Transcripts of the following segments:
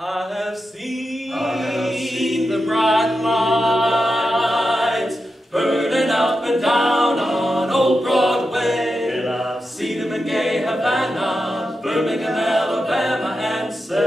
I have seen, I have seen the bright lights burning up and down on old Broadway. And I've Seen them in gay Havana, Birmingham, Alabama, and say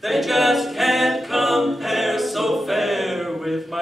they just can't compare so fair with my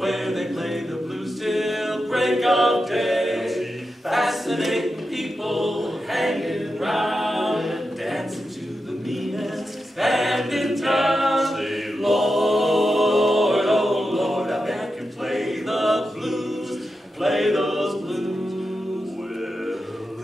where they play the blues till break of day. Fascinating people hanging round, dancing to the meanest band in town. Say, Lord, oh Lord, I bet can play the blues, play those blues.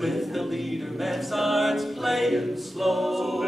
With the leader man starts playing slow,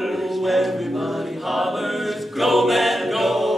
everybody hollers, go man, go.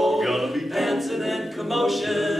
Dancing and commotion,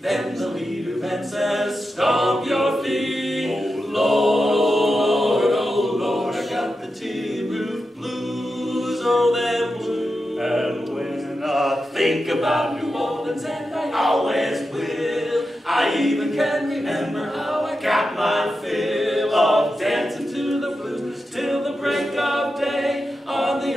Then the leader man says, stomp your feet. Oh, Lord, oh Lord, I got the tin roof blues, oh them blues. And when I Think about New Orleans and I always will. I even can remember how I got my fill of dancing to the blues till the break of day on the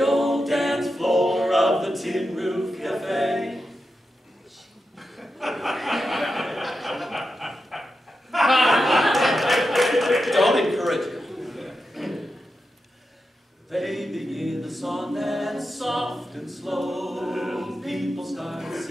old dance floor of the Tin Roof Cafe.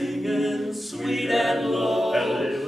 Singing sweet and low.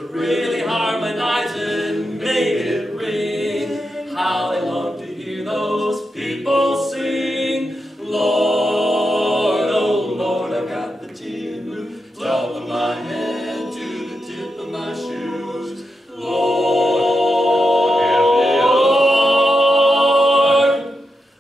Really harmonizing, made it ring. How they love to hear those people sing. Lord, oh Lord, I've got the tin roof top of my head to the tip of my shoes. Lord,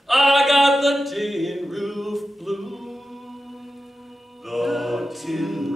I got the tin roof blue. the tin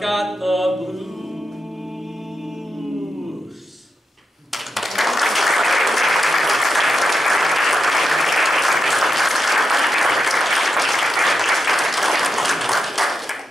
got the blues.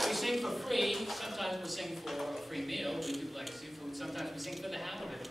We sing for free, sometimes we sing for a free meal, we do like seafood, sometimes we sing for the half of it.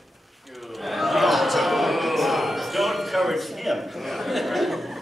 Don't encourage him.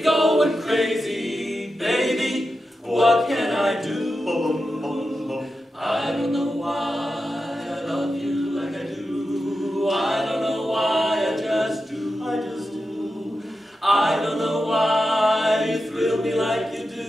Going crazy, baby. What can I do? I don't know why I love you like I do. I don't know why I just do. I just do. I don't know why you thrill me like you do.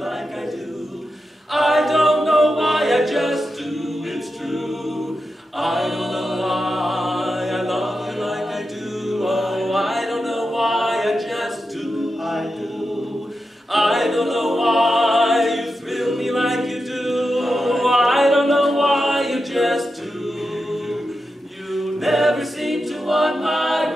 Like I do. I don't know why I just do. It's true. I don't know why I love you like I do. Oh, I don't know why I just do. I do. I don't know why you thrill me like you do. Oh, I don't know why you just do. You never seem to want my